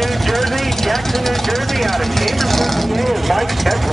New Jersey, Jackson, New Jersey, out of Chambersburg, PA, is Mike Tesla.